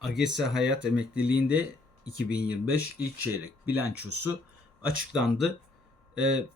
AGESA Hayat Emekliliğinde 2025 ilk çeyrek bilançosu açıklandı. Ee,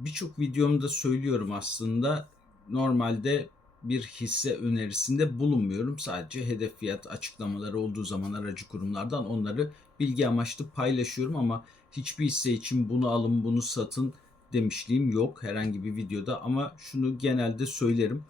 Birçok videomda söylüyorum aslında normalde bir hisse önerisinde bulunmuyorum. Sadece hedef fiyat açıklamaları olduğu zaman aracı kurumlardan onları bilgi amaçlı paylaşıyorum ama hiçbir hisse için bunu alın bunu satın demişliğim yok herhangi bir videoda ama şunu genelde söylerim.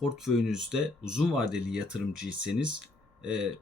Portföyünüzde uzun vadeli yatırımcıysanız e,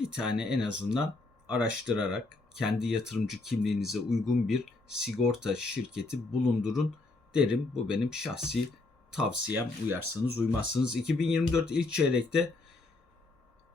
bir tane en azından araştırarak kendi yatırımcı kimliğinize uygun bir sigorta şirketi bulundurun derim. Bu benim şahsi tavsiyem. Uyarsanız uymazsınız. 2024 ilk çeyrekte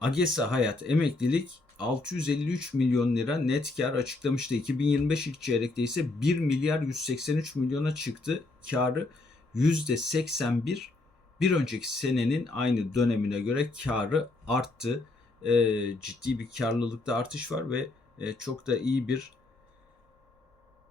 AGESA Hayat Emeklilik 653 milyon lira net kar açıklamıştı. 2025 ilk çeyrekte ise 1 milyar 183 milyona çıktı. Karı %81 bir önceki senenin aynı dönemine göre karı arttı. Ee, ciddi bir karlılıkta artış var ve e, çok da iyi bir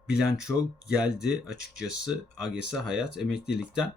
bilanço geldi açıkçası AGESA Hayat Emeklilikten.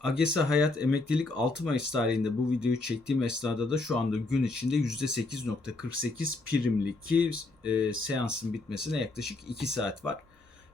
AGESA Hayat Emeklilik 6 Mayıs tarihinde bu videoyu çektiğim esnada da şu anda gün içinde %8.48 primli ki e, seansın bitmesine yaklaşık 2 saat var.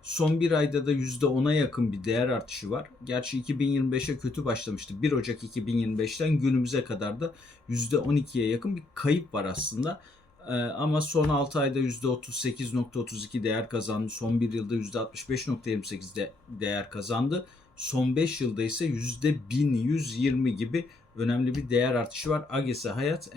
Son bir ayda da %10'a yakın bir değer artışı var. Gerçi 2025'e kötü başlamıştı. 1 Ocak 2025'ten günümüze kadar da %12'ye yakın bir kayıp var aslında. Ee, ama son 6 ayda %38.32 değer kazandı. Son 1 yılda %65.28 de değer kazandı. Son 5 yılda ise %1120 gibi önemli bir değer artışı var. AGESA Hayat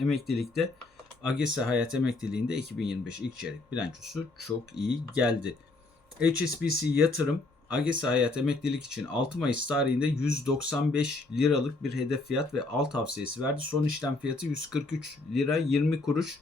Emeklilik'te AGESA Hayat Emekliliğinde 2025 ilk çeyrek bilançosu çok iyi geldi. HSBC Yatırım AGESA Hayat Emeklilik için 6 Mayıs tarihinde 195 liralık bir hedef fiyat ve alt tavsiyesi verdi. Son işlem fiyatı 143 lira 20 kuruş.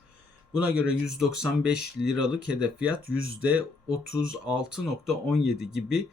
Buna göre 195 liralık hedef fiyat %36.17 gibi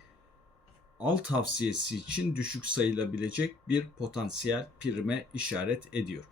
alt tavsiyesi için düşük sayılabilecek bir potansiyel prime işaret ediyor.